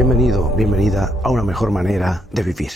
Bienvenido, bienvenida a una mejor manera de vivir.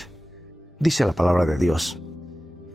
Dice la palabra de Dios.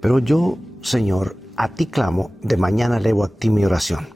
Pero yo, Señor, a ti clamo, de mañana elevo a ti mi oración.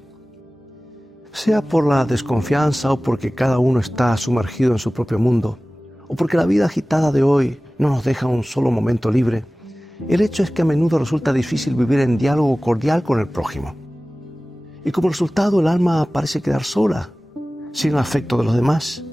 Sea por la desconfianza o porque cada uno está sumergido en su propio mundo, o porque la vida agitada de hoy no nos deja un solo momento libre, el hecho es que a menudo resulta difícil vivir en diálogo cordial con el prójimo. Y como resultado el alma parece quedar sola, sin el afecto de los demás.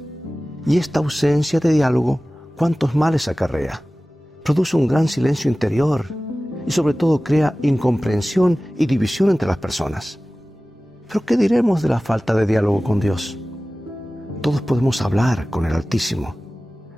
Y esta ausencia de diálogo, ¿cuántos males acarrea? Produce un gran silencio interior y sobre todo crea incomprensión y división entre las personas. Pero ¿qué diremos de la falta de diálogo con Dios? Todos podemos hablar con el Altísimo,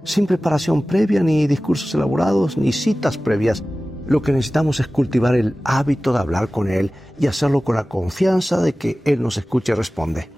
sin preparación previa, ni discursos elaborados, ni citas previas. Lo que necesitamos es cultivar el hábito de hablar con Él y hacerlo con la confianza de que Él nos escuche y responde.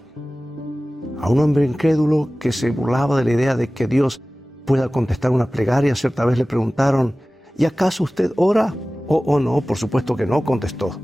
A un hombre incrédulo que se burlaba de la idea de que Dios pueda contestar una plegaria, cierta vez le preguntaron, ¿y acaso usted ora? O oh, no, por supuesto que no, contestó.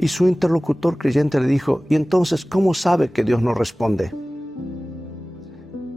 Y su interlocutor creyente le dijo, ¿y entonces cómo sabe que Dios no responde?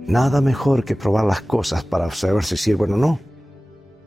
Nada mejor que probar las cosas para saber si sirven o no.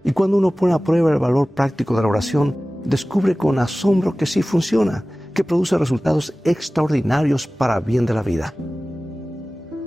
Y cuando uno pone a prueba el valor práctico de la oración, descubre con asombro que sí funciona, que produce resultados extraordinarios para bien de la vida.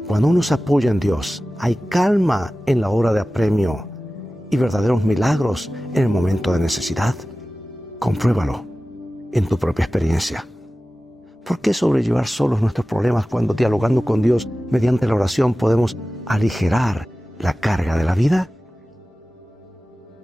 Cuando uno se apoya en Dios, hay calma en la hora de apremio y verdaderos milagros en el momento de necesidad. Compruébalo en tu propia experiencia. ¿Por qué sobrellevar solos nuestros problemas cuando dialogando con Dios mediante la oración podemos aligerar la carga de la vida?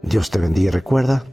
Dios te bendiga y recuerda,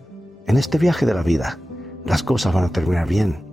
en este viaje de la vida, las cosas van a terminar bien.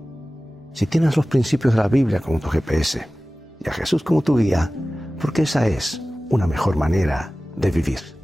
Si tienes los principios de la Biblia como tu GPS y a Jesús como tu guía, porque esa es una mejor manera de vivir.